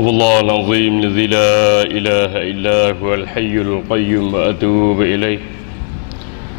استغفر الله العظيم الذي لا إله إلا هو الحي القيوم وأتوب إليه.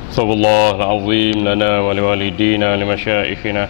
استغفر الله العظيم لنا ولوالدينا لمشائخنا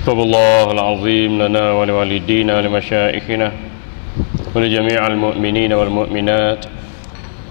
استغفر الله العظيم لنا ولوالدينا لمشائخنا ولجميع المؤمنين والمؤمنات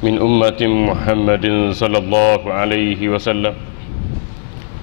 من أمة محمد صلى الله عليه وسلم.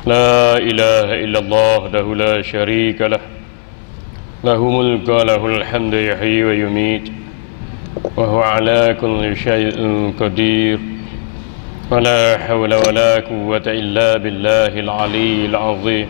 لا إله إلا الله وحده لا شريك له. له ملك وله الحمد يحيي ويميت وهو على كل شيء قدير. ولا حول ولا قوة إلا بالله العلي العظيم.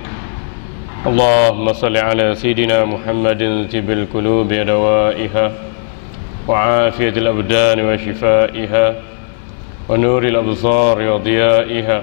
اللهم صل على سيدنا محمد طب القلوب دوائها وعافية الأبدان وشفائها ونور الأبصار وضيائها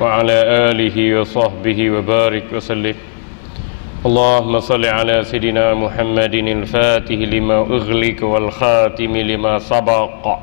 وعلى آله وصحبه وبارك وسلم. اللهم صل على سيدنا محمد الفاتح لما أغلق والخاتم لما سبق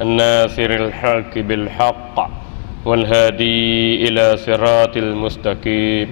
الناصر الحق بالحق والهادي إلى صراط المستقيم.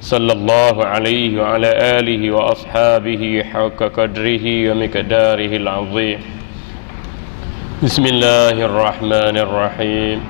صلى الله عليه وعلى آله وأصحابه حق قدره ومقداره العظيم. بسم الله الرحمن الرحيم.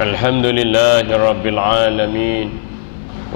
الحمد لله رب العالمين.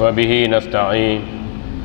وبه نستعين.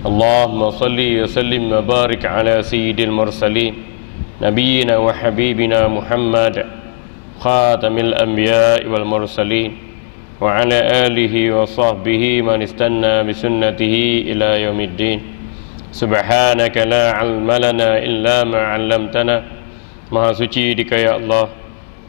اللهم صل وسلم وبارك على سيد المرسلين نبينا وحبيبنا محمد خاتم الأنبياء والمرسلين وعلى آله وصحبه من استنى بسنته إلى يوم الدين سبحانك لا علم لنا إلا ما علمتنا Maha suci dika ya Allah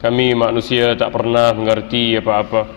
Kami manusia tak pernah mengerti apa-apa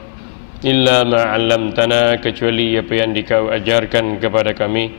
Illa ma'allamtana kecuali apa yang dikau ajarkan kepada kami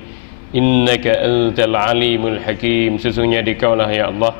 Innaka antal alimul hakim. Sesungguhnya dikaulah ya Allah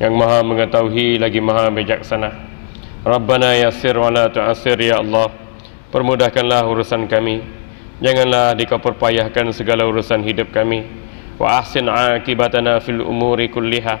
Yang maha mengetahui lagi maha bijaksana. Rabbana yassir wa la tu'assir ya Allah. Permudahkanlah urusan kami. Janganlah dikau perpayahkan segala urusan hidup kami. Wa ahsin akibatana fil umuri kulliha.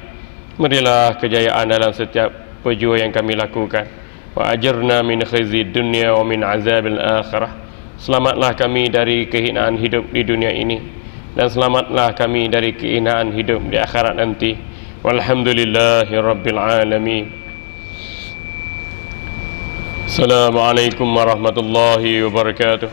Berilah kejayaan dalam setiap perjua yang kami lakukan. Wa ajirna min khizi dunia wa min azab akhirah. Selamatlah kami dari kehinaan hidup di dunia ini Dan selamatlah kami dari kehinaan hidup di akhirat nanti. Walhamdulillahi Rabbil Alamin. Assalamualaikum warahmatullahi wabarakatuh.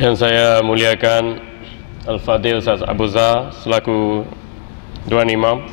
Yang saya muliakan Al-Fadhil Ustaz Abu Zah Selaku Tuan Imam.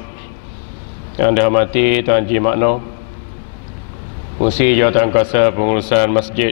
Yang dihormati Tuan Haji Makno Musi Jawatan Kuasa Pengurusan Masjid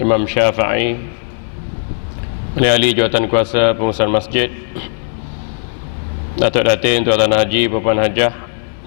Imam Syafi'i Ahli Jawatan Kuasa Pengurusan Masjid. Datuk Datin Tuan Haji Puan Hajah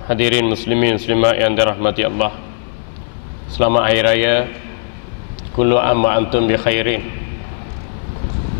Hadirin Muslimin Muslimat yang dirahmati Allah. Selamat Hari Raya. Kullu amma antum bi khairin.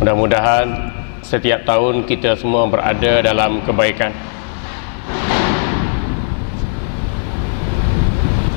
Mudah-mudahan setiap tahun kita semua berada dalam kebaikan.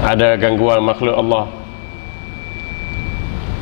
Ada gangguan makhluk Allah.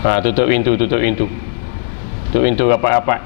Ha, tutup pintu tutup pintu tutup pintu rapat-rapat.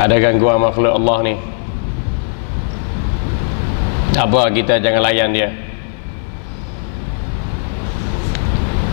Ada gangguan makhluk Allah ni. Apa kita jangan layan dia.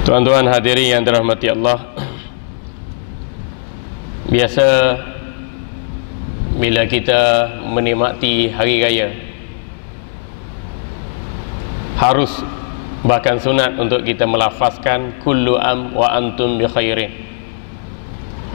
Tuan-tuan hadirin yang dirahmati Allah. Biasa bila kita menikmati hari raya harus bahkan sunat untuk kita melafazkan kullu am wa antum bi khairin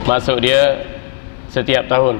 maksud dia setiap tahun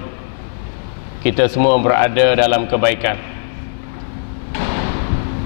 kita semua berada dalam kebaikan.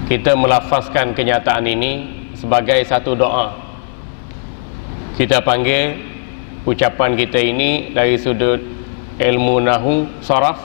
Kita melafazkan kenyataan ini sebagai satu doa. Kita panggil ucapan kita ini dari sudut ilmu nahu saraf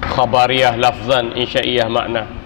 khabariyah lafzan insya'iyah makna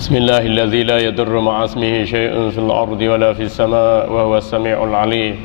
بسم الله الذي لا يضر مع اسمه شيء في الأرض ولا في السماء وهو السميع العليم.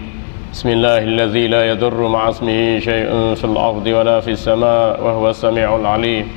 بسم الله الذي لا يضر مع اسمه شيء في الأرض ولا في السماء وهو السميع العليم.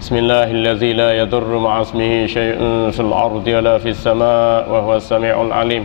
بسم الله الذي لا يضر مع اسمه شيء في الأرض ولا في السماء وهو السميع العليم.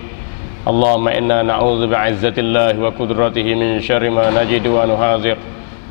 اللهم إنا نعوذ بعزة الله وقدرته من شر ما نجد ونهاذق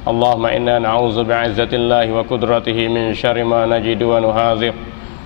اللهم إنا نعوذ بعزة الله وقدرته من شر ما نجد ونهاذق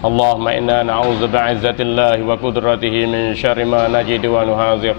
اللهم إنا نعوذ بعزة الله وقدرته من شر ما نجد ونهاذر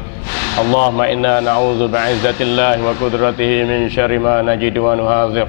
اللهم إنا نعوذ بعزة الله وقدرته من شر ما نجد ونهاذر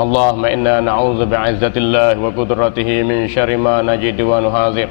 اللهم إنا نعوذ بعزة الله وقدرته من شر ما نجد ونهاذر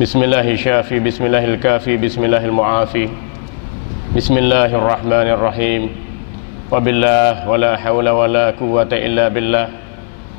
بسم الله الشافي بسم الله الكافي بسم الله المعافي بسم الله الرحمن الرحيم وبالله ولا حول ولا قوة إلا بالله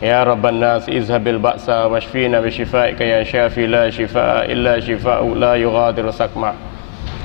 يا رب الناس اذهب البأس واشفينا بشفائك يا شافي. لا شفاء إلا شفاء لا يغادر سقما.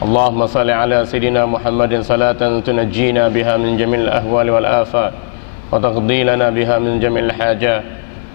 اللهم صل على سيدنا محمد صلاة تنجينا بها من جميع الأهوال والآفات وتقضي لنا بها من جميع الحاجات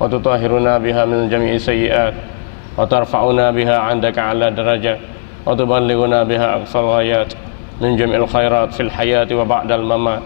وتطهرنا بها من جميع السيئات وترفعنا بها عندك على درجة وتبلغنا بها أقصى الغايات من جميع الخيرات في الحياة وبعد الممات.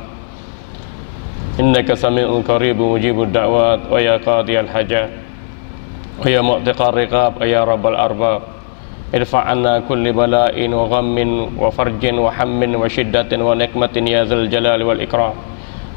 إنك سميع قريب مجيب الدعوات ويا قاضي الحاجات ويا معتق الرقاب ويا رب الأرباب. ارفع عنا كل بلاء وغم وفرج وحم وشدة ونقمة يا ذا الجلال والإكرام.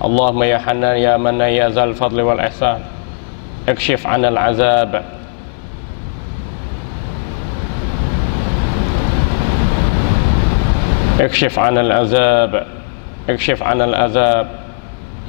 اللهم يا حنان يا من يا ذا الفضل والإحسان. اكشف عنا العذاب. اكشف عنا العذاب. اكشف عنا العذاب.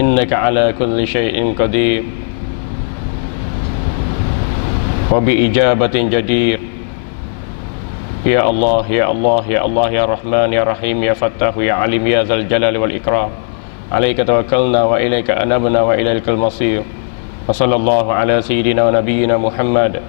إنك على كل شيء قدير. وبإجابة جدير. يا الله يا الله يا الله يا رحمن يا رحيم يا فتاح يا عليم يا ذا الجلال والإكرام. عليك توكلنا وإليك أنبنا وإليك المصير. وصلى الله على سيدنا ونبينا محمد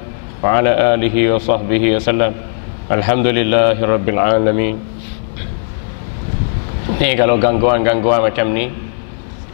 وعلى آله وصحبه وسلم. الحمد لله رب العالمين. Ni kalau gangguan-gangguan macam ni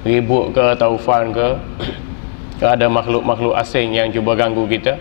Ribut ke, taufan ke Ada makhluk-makhluk asing yang cuba ganggu kita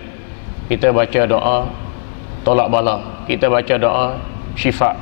Kita baca doa Tolak bala. Kita baca doa syifa.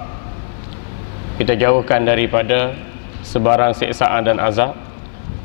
Kita jauhkan daripada Sebarang siksaan dan azab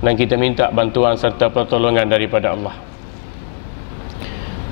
Dan kita minta bantuan serta pertolongan daripada Allah.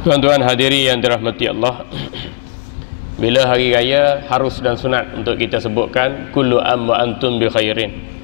Tuan-tuan hadiri yang dirahmati Allah bila hari raya harus dan sunat untuk kita sebutkan kullu am antum bi khairin.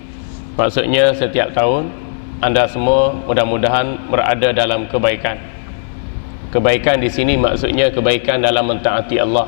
Maksudnya setiap tahun anda semua mudah-mudahan berada dalam kebaikan. Kebaikan di sini maksudnya kebaikan dalam mentaati Allah.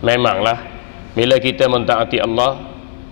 Memanglah bila kita mentaati Allah,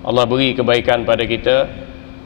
Allah beri kebaikan pada kita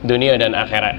dunia dan akhirat.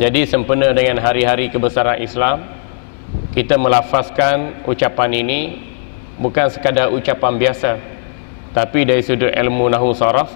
Jadi sempena dengan hari-hari kebesaran Islam, kita melafazkan ucapan ini bukan sekadar ucapan biasa tapi dari sudut ilmu nahu saraf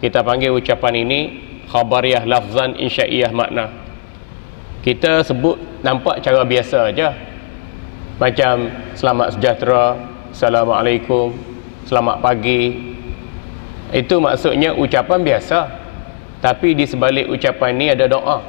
kita panggil ucapan ini khabariyah lafzan insya'iyah makna. Kita sebut nampak cara biasa aja. Macam selamat sejahtera assalamualaikum selamat pagi. Itu maksudnya ucapan biasa. Tapi di sebalik ucapan ini ada doa.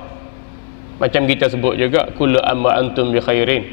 Macam kita sebut juga kullu amma antum bi khairin.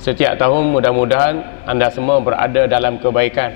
Setiap tahun mudah-mudahan anda semua berada dalam kebaikan.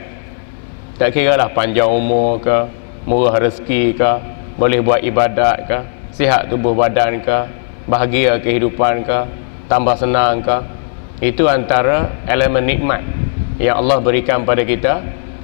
Tak kira lah panjang umur ke, murah rezeki ke, boleh buat ibadat ke, sihat tubuh badan ke, bahagia kehidupan ke, tambah senang ke. Itu antara elemen nikmat yang Allah berikan pada kita.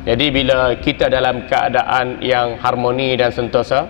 Jadi bila kita dalam keadaan yang harmoni dan sentosa,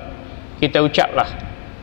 kita ucaplah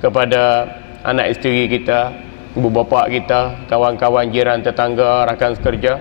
kepada anak isteri kita, ibu bapa kita, kawan-kawan jiran tetangga, rakan sekerja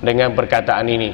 dengan perkataan ini.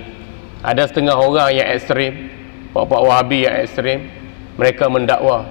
Ada setengah orang yang ekstrim, bapa Wahabi yang ekstrim, mereka mendakwa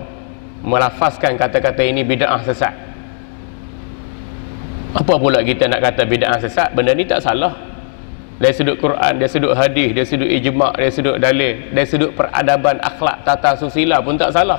melafazkan kata-kata ini bid'ah sesat. Apa pula kita nak kata bid'ah sesat? Benda ni tak salah. Dari sudut Quran, dari sudut hadis, dari sudut ijma', dari sudut dalil, dari sudut peradaban akhlak tata susila pun tak salah.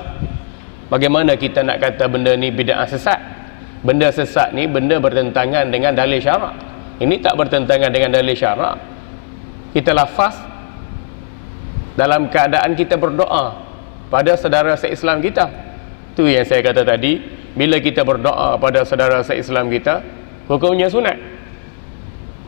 Bagaimana kita nak kata benda ni bid'ah sesat? benda sesat ni benda bertentangan dengan dalil syarak ini tak bertentangan dengan dalil syarak kita lafaz dalam keadaan kita berdoa pada saudara se-Islam kita tu yang saya kata tadi bila kita berdoa pada saudara se-Islam kita hukumnya sunat.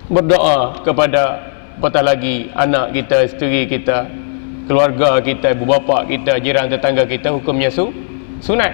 Berdoa kepada apatah lagi anak kita, isteri kita keluarga kita, ibu bapa kita, jiran tetangga kita hukumnya su sunat.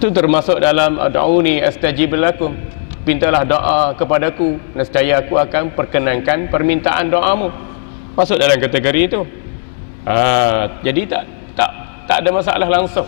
Itu termasuk dalam da'uni astajib lakum. Pintalah doa kepadaku nescaya aku akan perkenankan permintaan doamu. Masuk dalam kategori itu. Ha, jadi tak tak tak ada masalah langsung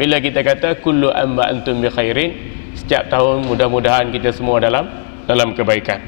bila kita kata kullu amma antum bi khairin setiap tahun mudah-mudahan kita semua dalam dalam kebaikan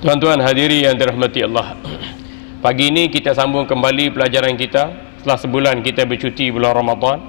Tuan-tuan hadiri yang dirahmati Allah. Pagi ini kita sambung kembali pelajaran kita setelah sebulan kita bercuti bulan Ramadan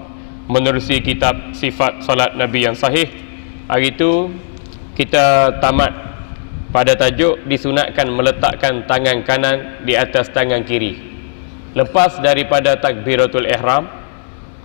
menerusi kitab sifat salat Nabi yang sahih. Hari itu kita tamat pada tajuk disunatkan meletakkan tangan kanan di atas tangan kiri. Lepas daripada takbiratul ihram,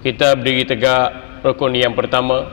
kita berdiri tegak rukun yang pertama.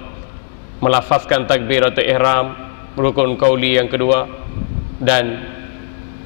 Melafazkan takbiratul ihram, rukun qauli yang kedua. Dan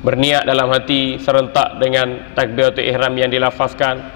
berniat dalam hati serentak dengan takbiratul ihram yang dilafazkan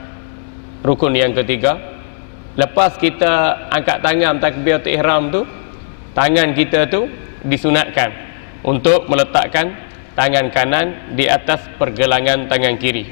rukun yang ketiga. Lepas kita angkat tangan takbiratul ihram tu tangan kita tu disunatkan untuk meletakkan tangan kanan di atas pergelangan tangan kiri.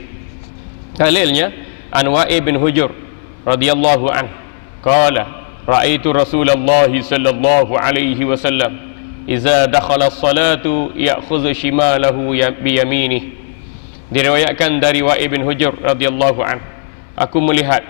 Dalilnya Anwa'i bin Hujur radhiyallahu an qala ra'aitu Rasulullah sallallahu alaihi wasallam Iza dakhala salatu ya'khudhu shimalahu ya, biyaminih Diriwayatkan dari Wa'i bin Hujur radhiyallahu an. Aku melihat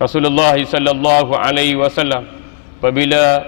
Rasulullah sallallahu alaihi wasallam apabila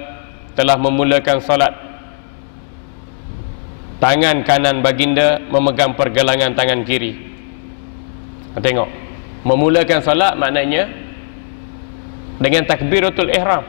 telah memulakan salat tangan kanan baginda memegang pergelangan tangan kiri. Tengok. Memulakan salat maknanya dengan takbiratul ihram.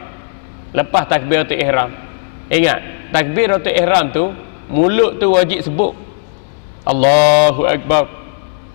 Lepas takbiratul ihram. Ingat, takbiratul ihram tu mulut tu wajib sebut. Allahu akbar.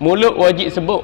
Mulut wajib sebut.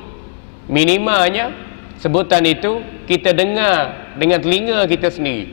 Minimalnya sebutan itu kita dengar dengan telinga kita sendiri.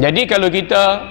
Jadi kalau kita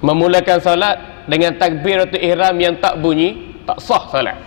memulakan salat dengan takbiratul ihram yang tak bunyi tak sah salat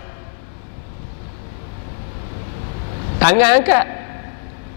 tangan angkat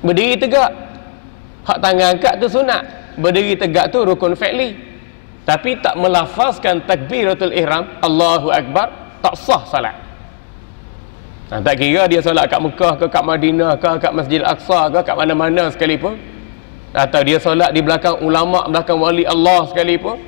berdiri tegak. Hak tangan angkat tu sunat. Berdiri tegak tu rukun fi'li. Tapi tak melafazkan takbiratul ihram Allahu Akbar tak sah salat. Nah, tak kira dia salat kat Mekah ke kat Madinah ke kat Masjid Al-Aqsa ke kat mana-mana sekalipun. Atau dia solat di belakang ulama belakang wali Allah sekalipun.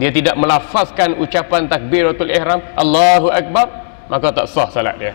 Dia tidak melafazkan ucapan takbiratul ihram Allahu Akbar maka tak sah salat dia.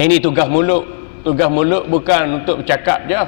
Ini tugas mulut tugas mulut bukan untuk bercakap je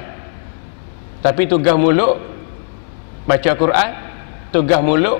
tapi tugas mulut baca Quran, tugas mulut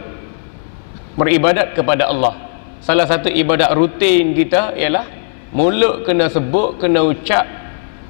beribadat kepada Allah. Salah satu ibadat rutin kita ialah mulut kena sebut, kena ucap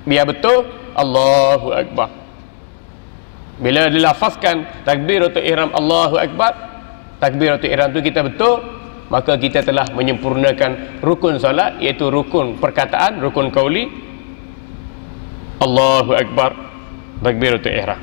biar betul Allahu Akbar. Bila dilafazkan takbiratul ihram Allahu Akbar, takbiratul ihram itu kita betul, maka kita telah menyempurnakan rukun solat iaitu rukun perkataan, rukun kauli Allahu Akbar takbiratul ihram.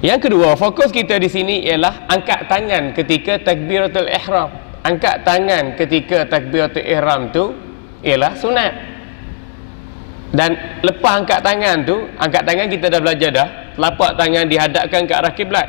Yang kedua, fokus kita di sini ialah angkat tangan ketika takbiratul ihram. Angkat tangan ketika takbiratul ihram tu ialah sunat. Dan lepas angkat tangan tu, angkat tangan kita dah belajar dah, telapak tangan dihadapkan ke arah kiblat.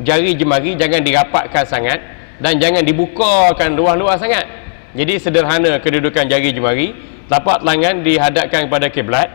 Jari jemari jangan dirapatkan sangat dan jangan dibukakan luas-luas sangat. Jadi sederhana kedudukan jari jemari, telapak tangan dihadapkan kepada kiblat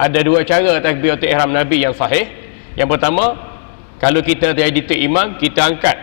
ada dua cara takbiratul ihram Nabi yang sahih. Yang pertama, kalau kita jadi tu imam, kita angkat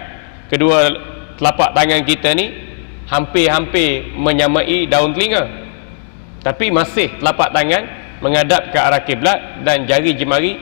kedua telapak tangan kita ni hampir-hampir menyamai daun telinga. Tapi masih telapak tangan menghadap ke arah kiblat dan jari jemari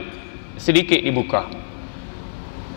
sedikit dibuka.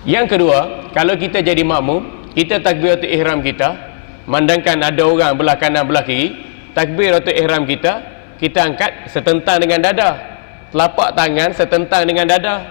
Yang kedua, kalau kita jadi makmum, kita takbiratul ihram kita, mandangkan ada orang belah kanan belah kiri, takbiratul ihram kita, kita angkat setentang dengan dada telapak tangan setentang dengan dada.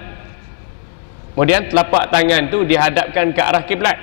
Kemudian telapak tangan tu dihadapkan ke arah kiblat.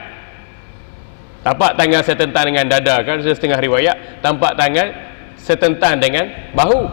Telapak tangan setentang dengan dada kan setengah riwayat. Tampak tangan setentang dengan bahu.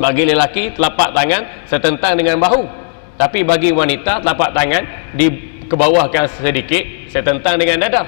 Bagi lelaki telapak tangan setentang dengan bahu. Tapi bagi wanita telapak tangan di kebawahkan sedikit setentang dengan dada.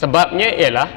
Sebabnya ialah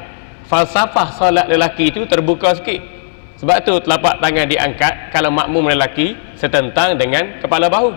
falsafah solat lelaki itu terbuka sikit sebab tu telapak tangan diangkat kalau makmum lelaki setentang dengan kepala bahu.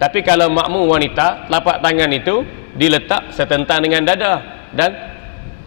Tapi kalau makmum wanita, telapak tangan itu diletak setentang dengan dada dan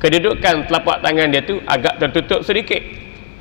kedudukan telapak tangan dia tu agak tertutup sedikit.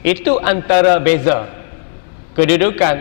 Itu antara beza kedudukan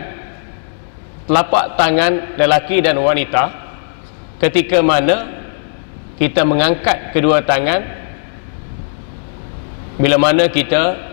telapak tangan lelaki dan wanita ketika mana kita mengangkat kedua tangan bila mana kita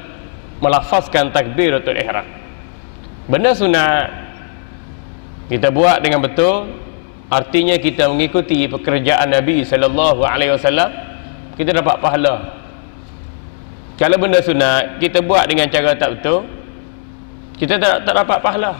melafazkan takbiratul ihram. Benda sunat kita buat dengan betul artinya kita mengikuti pekerjaan Nabi sallallahu alaihi wasallam kita dapat pahala. Kalau benda sunat kita buat dengan cara tak betul kita tak, tak dapat pahala.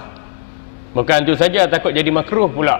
Bukan tu saja takut jadi makruh pula.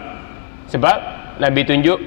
Sebab Nabi tunjuk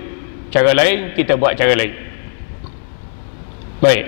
cara lain kita buat cara lain. Baik.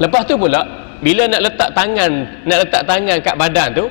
Lepas tu pula bila nak letak tangan nak letak tangan kat badan tu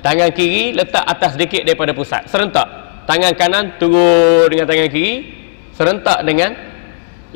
tangan kiri letak atas sedikit daripada pusat. Serentak. Tangan kanan turun dengan tangan kiri serentak dengan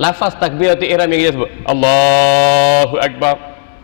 lafaz takbiratul ihram yang kita sebut. Allahu akbar.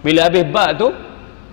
Bila habis ba tu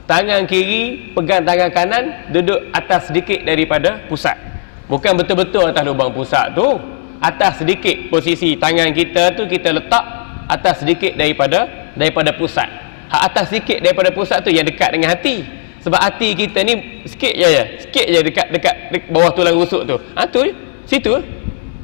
tangan kiri pegang tangan kanan duduk atas sedikit daripada pusat. Bukan betul-betul atas lubang pusat tu. Atas sedikit posisi tangan kita tu kita letak atas sedikit daripada daripada pusat hak atas sedikit daripada pusat tu yang dekat dengan hati. Sebab hati kita ni sikit je ya sikit je dekat dekat, dekat bawah tulang rusuk tu. Ha tu situ.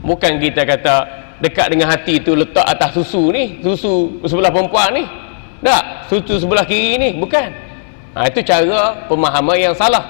Bukan kita kata dekat dengan hati tu letak atas susu ni susu sebelah perempuan ni. Tak susu sebelah kiri ni bukan. Ha, itu cara pemahaman yang salah.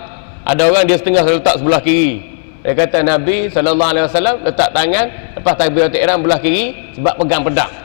Ada orang dia setengah letak sebelah kiri. Dia kata Nabi SAW letak tangan lepas takbiratul ihram belah kiri sebab pegang pedang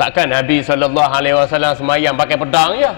takkan Nabi SAW semayang pakai pedang je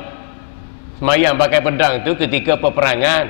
semayang pakai pedang tu ketika peperangan.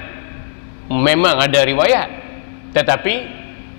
Memang ada riwayat. Tetapi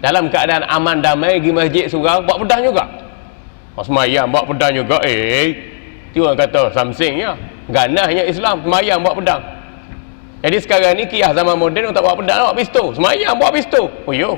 dalam keadaan aman damai pergi masjid surau bawa pedang juga. Pas semayang bawa pedang juga eh? Tu orang kata something ya? Ganahnya Islam semayang bawa pedang. Jadi sekarang ni kiah zaman moden tak bawa pedang bawa pistol semayang bawa pistol oh yo.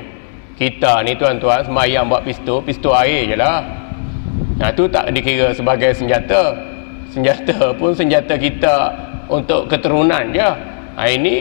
Kita ni tuan-tuan semayang bawa pistol pistol air je lah nah tu tak dikira sebagai senjata. Senjata pun senjata kita untuk keturunan je. Ha, ini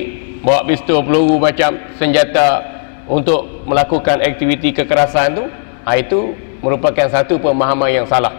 bawa pistol peluru macam senjata untuk melakukan aktiviti kekerasan tu ha, itu merupakan satu pemahaman yang salah.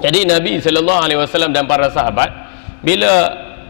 Jadi Nabi SAW dan para sahabat bila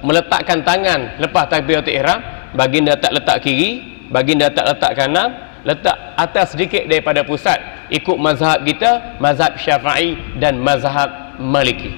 meletakkan tangan lepas takbiratul ihram baginda tak letak kiri baginda tak letak kanan letak atas sedikit daripada pusat ikut mazhab kita mazhab syafi'i dan mazhab maliki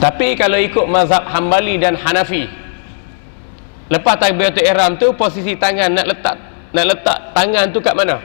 tapi kalau ikut mazhab hambali dan hanafi Lepas takbiratul ihram tu posisi tangan nak letak nak letak tangan tu kat mana?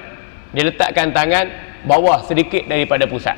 Dia letakkan tangan bawah sedikit daripada pusat.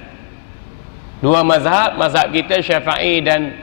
Dua mazhab, mazhab kita Syafi'i dan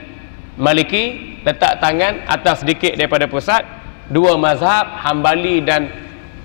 Maliki letak tangan atas sedikit daripada pusat. Dua mazhab Hambali dan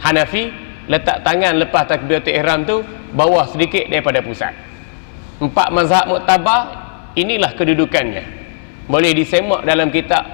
Hanafi letak tangan lepas takbiratul ihram tu bawah sedikit daripada pusat. Empat mazhab muktabar inilah kedudukannya. Boleh disemak dalam kitab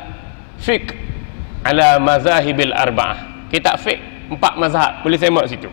fiqh ala mazahibil arba'ah. Kitab fiqh empat mazhab boleh semak situ.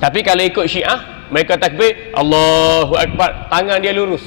Tapi kalau ikut syiah mereka takbir Allahu Akbar tangan dia lurus.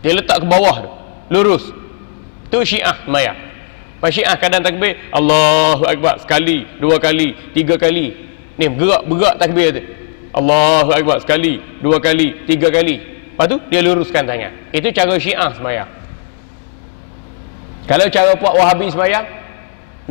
Dia letak ke bawah tu lurus. Tu syiah maya pas syiah kadang takbir. Allahu Akbar. Sekali dua kali tiga kali. Ni bergerak bergerak takbir tu. Allahu Akbar. Sekali dua kali tiga kali. Lepas tu dia luruskan tangan. Itu cara syiah semaya kalau cara buat wahabi semayang,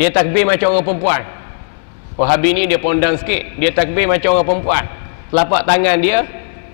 dia takbir macam orang perempuan. Wahabi ni dia pondang sikit, dia takbir macam orang perempuan. Telapak tangan dia,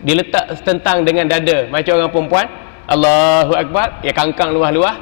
dia letak setentang dengan dada macam orang perempuan. Allahu Akbar, dia kangkang luah-luah.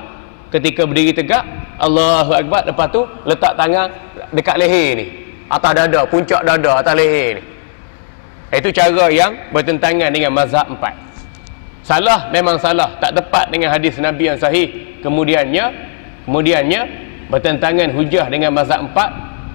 Ketika berdiri tegak, Allahu Akbar, lepas tu letak tangan dekat leher ni. Atas dada, puncak dada atas leher ni. Itu cara yang bertentangan dengan mazhab empat. Salah memang salah, tak tepat dengan hadis Nabi yang sahih. Kemudiannya kemudiannya bertentangan hujah dengan mazhab empat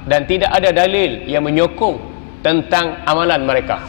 dan tidak ada dalil yang menyokong tentang amalan mereka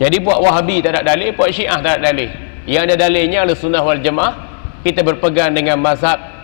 jadi buat wahabi tak ada dalil buat syiah tak ada dalil yang ada dalilnya adalah sunnah wal jemaah kita berpegang dengan mazhab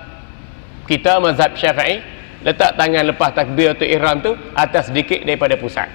kita mazhab syafi'i. Letak tangan lepas takbir atau ihram tu atas sedikit daripada pusat.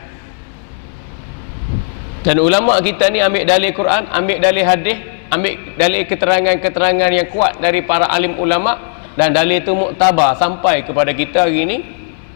Dan ulama kita ni ambil dalil Quran ambil dalil hadis ambil dalil keterangan-keterangan yang kuat dari para alim ulama dan dalil itu muktabar sampai kepada kita hari ini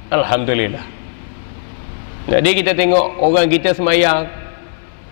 Alhamdulillah. Jadi kita tengok orang kita semayang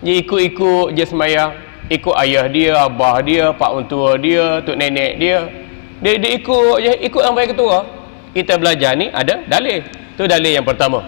dia ikut-ikut je semayang ikut ayah dia, abah dia, pak mentua dia, tok nenek dia. Dia, dia ikut je ikut yang baik ketua. Kita belajar ni ada dalil. Tu dalil yang pertama.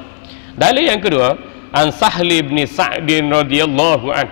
Dalil yang kedua, An Sahli bin Sa'd radhiyallahu an.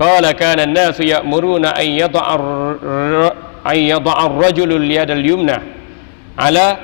Qala kana an-nas ya'muruna an yad'a an yad'a ar-rajulu al-yad al-yumna ala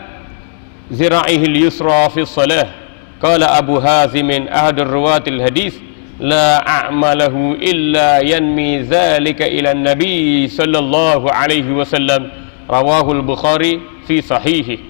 zira'ihi al-yusra fi as-salah. Qala Abu Hazim ahad ar-ruwat al-hadis la a'malahu illa yanmi zalika ila nabi sallallahu alaihi wasallam. Rawahu al-bukhari fi sahihi.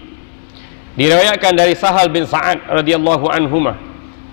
Diriwayatkan dari Sahal bin Sa'ad radhiyallahu anhuma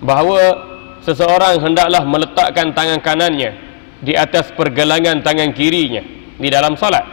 bahawa seseorang hendaklah meletakkan tangan kanannya di atas pergelangan tangan kirinya di dalam salat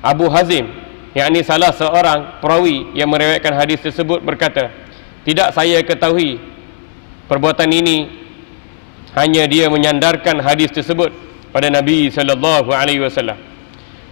Abu Hazim yakni salah seorang perawi yang meriwayatkan hadis tersebut berkata tidak saya ketahui perbuatan ini hanya dia menyandarkan hadis tersebut pada Nabi sallallahu alaihi wasallam.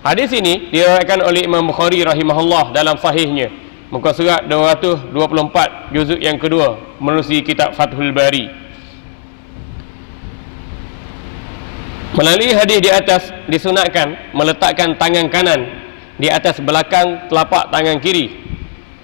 Hadis ini diriwayatkan oleh Imam Bukhari rahimahullah dalam sahihnya muka surat 224 juzuk yang kedua menerusi kitab Fathul Bari. Melalui hadis di atas disunatkan meletakkan tangan kanan di atas belakang telapak tangan kiri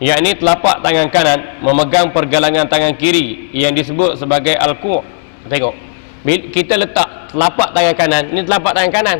yakni telapak tangan kanan memegang pergelangan tangan kiri yang disebut sebagai al-qu' Tengok. Kita letak telapak tangan kanan, ni telapak tangan kanan.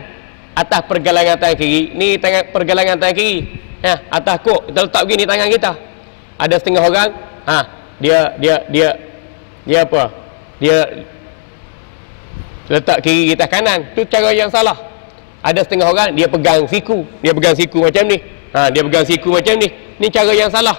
Atas pergelangan tangan kiri, ni tangan pergelangan tangan kiri. Ya, atas kok kita letak begini tangan kita. Ada setengah orang, ha, dia dia dia dia apa? Dia letak kiri kita kanan. Tu cara yang salah. Ada setengah orang dia pegang siku, dia pegang siku macam ni. Ha, dia pegang siku macam ni. Ni cara yang salah.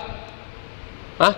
Ha?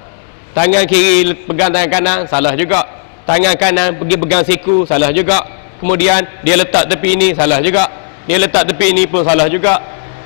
Tangan kiri pegang tangan kanan, salah juga tangan kanan pergi pegang siku salah juga. Kemudian dia letak tepi ini salah juga. Dia letak tepi ini pun salah juga.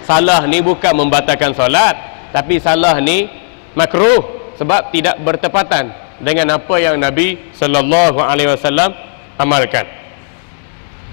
Salah ni bukan membatalkan solat tapi salah ni makruh sebab tidak bertepatan dengan apa yang Nabi sallallahu alaihi wasallam amalkan.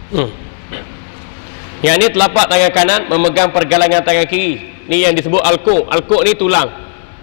Hmm. yang ni telapak tangan kanan memegang pergelangan tangan kiri. Ni yang disebut alqu alqu ni tulang.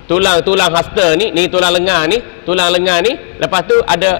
Tulang-tulang hasta ni ni tulang lengan ni tulang lengan ni. Lepas tu ada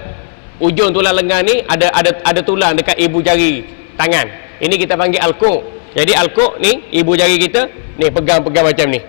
ujung tulang lengan ni ada ada ada tulang dekat ibu jari tangan. Ini kita panggil alqu. Jadi alqu ni ibu jari kita ni pegang-pegang macam ni.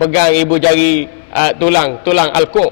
Pegang ibu jari uh, tulang tulang alqu.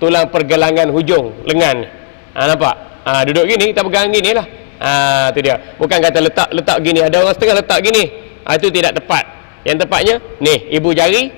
Tulang pergelangan hujung lengan. Ha, nampak? Ha, duduk gini kita pegang gini lah. Ha, tu dia. Bukan kata letak letak gini. Ada orang setengah letak gini. Ha, itu tidak tepat. Yang tepatnya ni ibu jari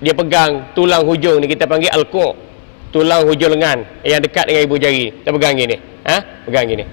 dia pegang tulang hujung ni kita panggil alqu tulang hujung lengan yang dekat dengan ibu jari. Kita pegang gini. Ha? Pegang gini.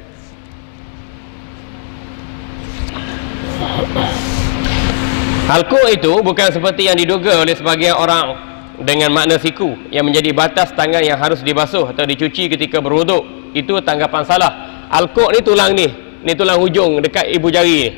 Halku itu bukan seperti yang diduga oleh sebagian orang dengan makna siku yang menjadi batas tangan yang harus dibasuh atau dicuci ketika berwuduk. Itu tanggapan salah. Alkuk ni tulang ni. Ni tulang hujung dekat ibu jari ni.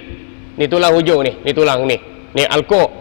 Ni tulang hujung ni. Ni tulang ni. Ni alkuk.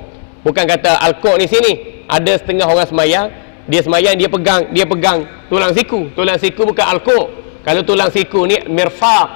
Bukan kata alkuk ni sini. Ada setengah orang semayang dia semayang dia pegang dia pegang tulang siku. Tulang siku bukan alqu kalau tulang siku ni mirfaq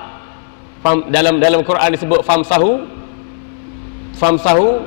fam, dalam dalam Quran disebut famsahu. Famsahu.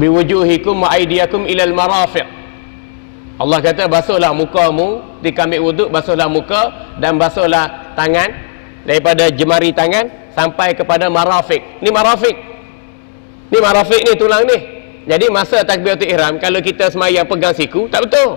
Biwujuhikum wa aydiyakum ilal marafiq Allah kata basuhlah mukamu ketika ambil wuduk basuhlah muka dan basuhlah tangan daripada jemari tangan sampai kepada marafiq ni marafiq ni marafiq ni tulang ni jadi masa takbiratul ihram kalau kita semayang pegang siku tak betul.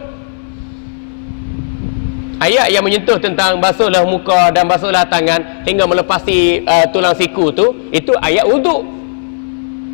Ayat yang menyentuh tentang basuhlah muka dan basuhlah tangan hingga melepasi uh, tulang siku tu itu ayat wuduk.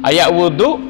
Ayat wuduk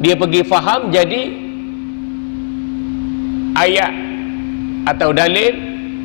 dia pergi faham jadi ayat atau dalil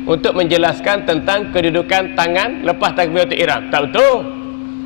untuk menjelaskan tentang kedudukan tangan lepas takbiratul ihram. Tak betul.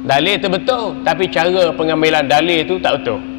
Dalil itu betul tapi cara pengambilan dalil itu tak betul.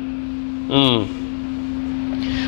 Hmm.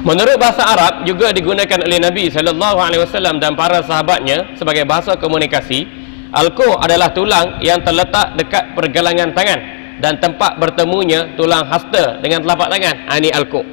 Menurut bahasa Arab juga digunakan oleh Nabi sallallahu alaihi wasallam dan para sahabatnya sebagai bahasa komunikasi. Alqu adalah tulang yang terletak dekat pergelangan tangan dan tempat bertemunya tulang hasta dengan telapak tangan. Ha, ini alqu.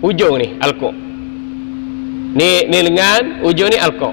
Ujung ni alqu. Ni ni lengan, ujung ni alqu.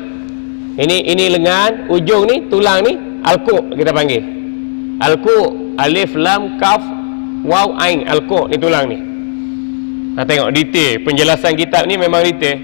Ini ini lengan, ujung ni tulang ni alqu kita panggil. Alqu alif lam kaf waw ain alqu ni tulang ni. Ha, tengok detail penjelasan kitab ni memang detail.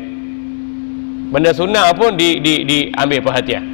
Benda sunnah pun di di diambil perhatian.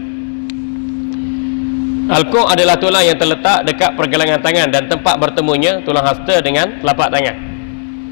Al-Qur adalah tulang yang terletak dekat pergelangan tangan dan tempat bertemunya tulang hasta dengan telapak tangan.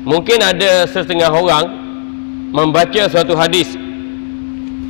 Mungkin ada setengah orang membaca suatu hadis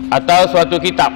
atau suatu kitab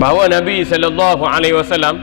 bahawa Nabi sallallahu alaihi wasallam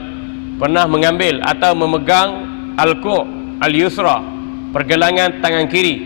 pernah mengambil atau memegang al-ku' al-yusra pergelangan tangan kiri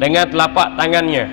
dengan telapak tangannya.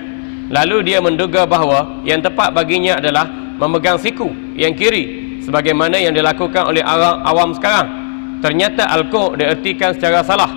Lalu dia menduga bahawa yang tepat baginya adalah memegang siku yang kiri sebagaimana yang dilakukan oleh orang awam sekarang. Ternyata alqu diertikan secara salah.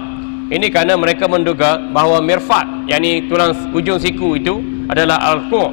Ini kerana mereka menduga bahawa mirfat, yakni tulang ujung siku itu adalah alqu.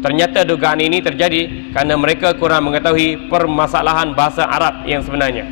Ternyata dugaan ini terjadi kerana mereka kurang mengetahui permasalahan bahasa Arab yang sebenarnya.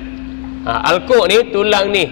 Ha, alqu ni tulang ni,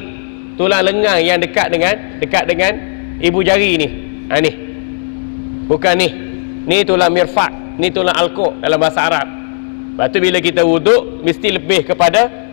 tulang lengan yang dekat dengan dekat dengan ibu jari ni. Ha ni. Bukan ni. Ni tulang mirfat, ni tulang alqu dalam bahasa Arab. Lepas tu bila kita wuduk mesti lebih kepada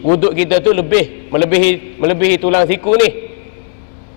wuduk kita tu lebih melebihi melebihi tulang siku ni.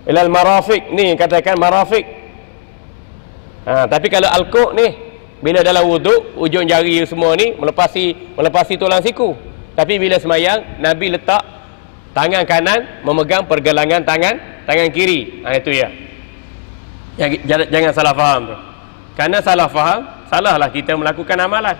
Ilal marafiq ni katakan marafiq. Ha, tapi kalau alqu ni bila dalam wuduk ujung jari semua ni melepasi melepasi tulang siku. Tapi bila semayang Nabi letak tangan kanan memegang pergelangan tangan tangan kiri. Ha, itu ya. Jangan, salah faham tu. Karena salah faham, salahlah kita melakukan amalan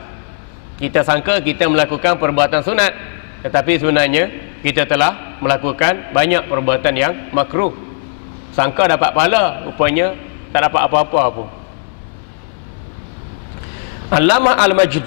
kita sangka kita melakukan perbuatan sunat tetapi sebenarnya kita telah melakukan banyak perbuatan yang makruh sangka dapat pahala rupanya tak dapat apa-apa pun Allamah Al-Majd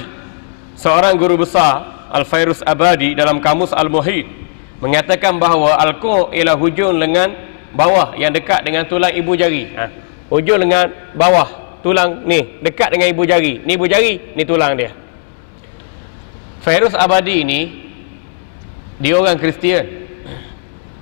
seorang guru besar Al-Fairus Abadi dalam kamus Al-Muhid mengatakan bahawa Al-Qu' ialah hujung lengan bawah yang dekat dengan tulang ibu jari. Ha. hujung lengan bawah tulang ni dekat dengan ibu jari. Ni ibu jari ni tulang dia. Fairuz Abadi ini dia orang Kristian.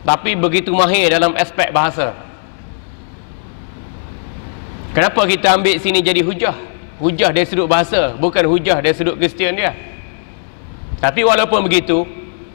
Tapi begitu mahir dalam aspek bahasa. Kenapa kita ambil sini jadi hujah? Hujah dari sudut bahasa bukan hujah dari sudut Kristian dia. Tapi walaupun begitu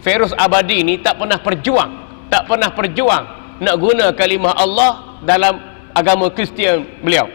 Fairuz Abadi ini tak pernah perjuang tak pernah perjuang nak guna kalimah Allah dalam agama Kristian beliau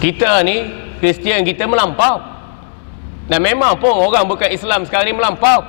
kita ni Kristian kita melampau. Dan memang pun orang bukan Islam sekarang ni melampau.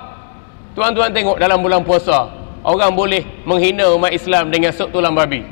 Tuan-tuan tengok dalam bulan puasa, orang boleh menghina umat Islam dengan sup tulang babi.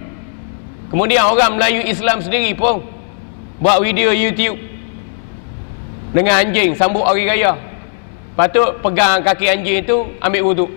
Kemudian orang Melayu Islam sendiri pun buat video YouTube dengan anjing sambut hari raya. Patut pegang kaki anjing itu ambil wuduk.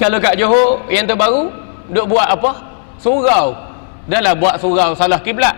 Kalau kat Johor yang terbaru duk buat apa? Surau. Dahlah buat surau salah kiblat.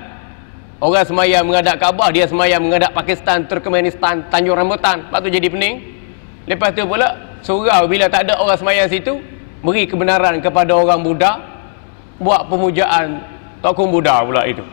Orang semayang menghadap Kaabah, dia semayang menghadap Pakistan, Turkmenistan, Tanjung Rambutan. Tu jadi pening. Lepas tu pula, surau bila tak ada orang semayang situ, beri kebenaran kepada orang Buddha, buat pemujaan Tokong Buddha pula itu.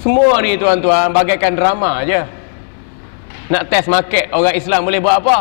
Semua ni tuan-tuan, bagaikan drama aja. Nak test market orang Islam boleh buat apa?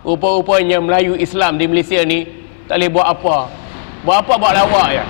Rupa-rupanya Melayu Islam di Malaysia ni tak boleh buat apa. Buat apa buat lawak ya.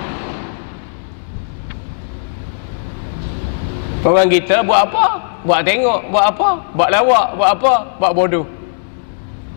Orang kita buat apa? Buat tengok, buat apa? Buat lawak, buat apa? Buat bodoh.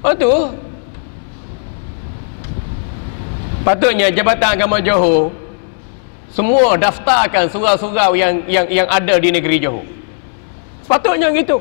Oh tu. Patutnya Jabatan Agama Johor semua daftarkan surau-surau yang yang yang ada di negeri Johor. Sepatutnya gitu.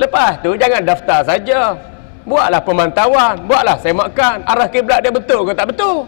Lepas tu jangan daftar saja. Buatlah pemantauan, buatlah semakan arah kiblat dia betul ke tak betul.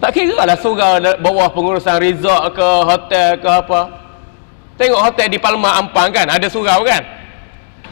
Tak kira lah surau bawah pengurusan resort ke hotel ke apa. Tengok hotel di Palma Ampang kan, ada surau kan.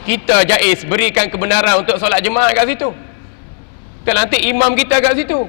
Kita jais berikan kebenaran untuk solat jemaah kat situ. Kita nanti imam kita kat situ.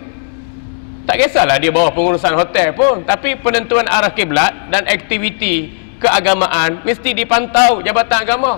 Tak kisahlah dia bawah pengurusan hotel pun. Tapi penentuan arah kiblat dan aktiviti keagamaan mesti dipantau Jabatan Agama.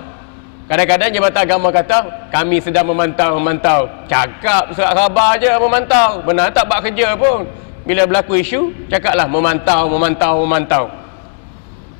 Kadang-kadang Jabatan Agama kata, kami sedang memantau, memantau. Cakap surat khabar je memantau. Benar tak buat kerja pun bila berlaku isu cakaplah memantau memantau memantau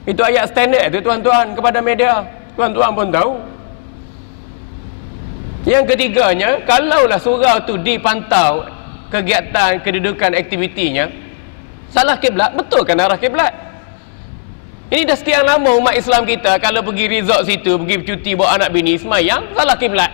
itu ayat standard tu tuan-tuan kepada media tuan-tuan pun tahu yang ketiganya kalaulah surau tu dipantau kegiatan kedudukan aktivitinya salah kiblat betul kan arah kiblat ini dah sekian lama umat Islam kita kalau pergi resort situ pergi cuti bawa anak bini semayang salah kiblat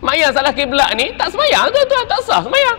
mayang salah kiblat ni tak semayang tuan-tuan tak sah semayang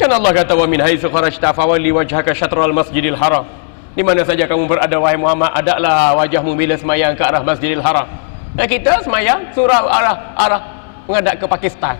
Kan Allah kata wa min haitsu kharajta fawalli wajhaka syatrul masjidil haram. Di mana saja kamu berada wahai Muhammad, adalah wajahmu bila semayang ke arah Masjidil Haram. Dan kita semayang surau arah arah menghadap ke Pakistan.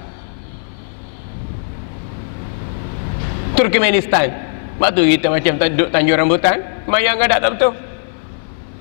Turkmenistan. Waktu kita macam duduk tanjung rambutan, semayang enggak tak betul.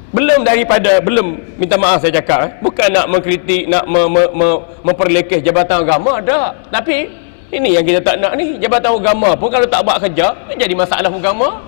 belum daripada belum minta maaf saya cakap eh. bukan nak mengkritik nak me, me, me, memperlekeh jabatan agama ada tapi ini yang kita tak nak ni jabatan agama pun kalau tak buat kerja jadi masalah agama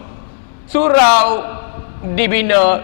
surau dibina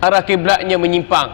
arah kiblatnya menyimpang